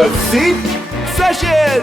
The Seed Session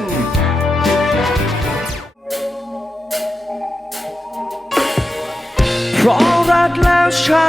เพราะรักแล้วช้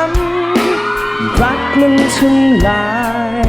ำรักมันทำลา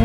ย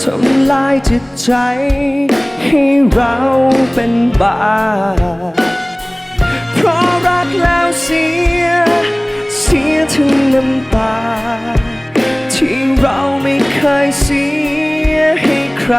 ทำลายจิตใจ ให้เราเป็นบ้า เพราะรักแล้วเสีย เสียทั้งน้ำตา ที่เราไม่เคยเสียให้ ใคร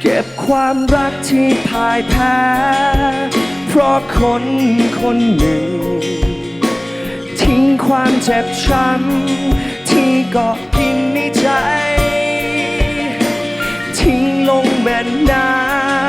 เก็บความรักที่พ่ายแพ้ เพราะคนคนหนึ่ง ทิ้งความเจ็บช้ำที่เกาะกินในใจ ทิ้งลงแม่น้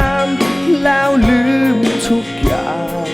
ำแล้วลืมทุกอย่าง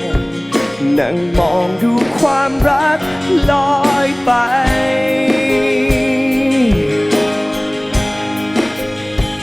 นั่งมอง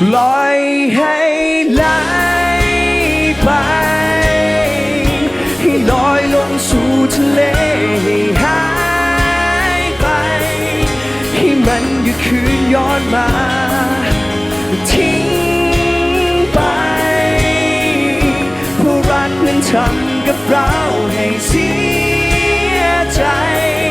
ปล่อยให้ไหลไปให้ลอยลงสู่ทะเลให้หายไป ให้มันหยุดคืนย้อนมา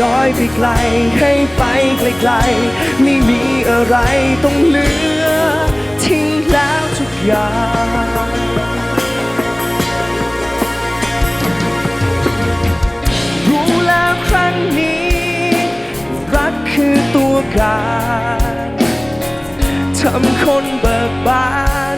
ลอยไปไกล ให้ไปไกลๆไม่มีอะไรต้องเหลือ ทิ้งแล้วทุกอย่างรู้แล้วครั้งนี้ รักคือตัวการทำคนเบิกบาน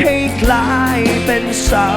ให้กลายเป็นเศร้า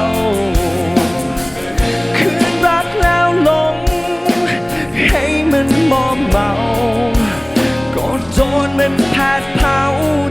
ันแผดเผา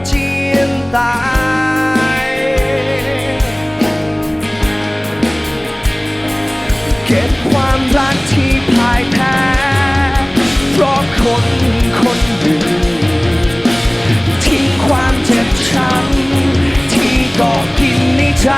เจียนตายเก็บความรักที่พ่ายแพ้เพราะคนคนหนึ่งทิ้งความเจ็บช้ำที่กาะกินในใจ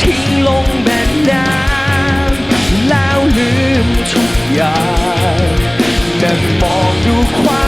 ทิ้งลงแม่น้ำแล้วลืมทุกอย่างนั่ ง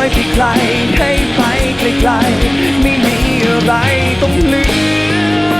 อยไปไกลให้ไปไกลๆไม่มีอะไรต้องเหลือ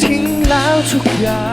ทิ้งแล้วทุกอย่าง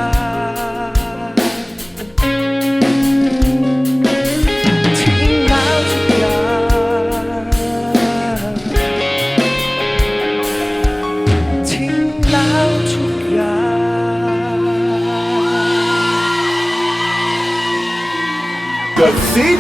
Good Seat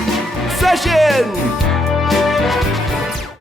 Session!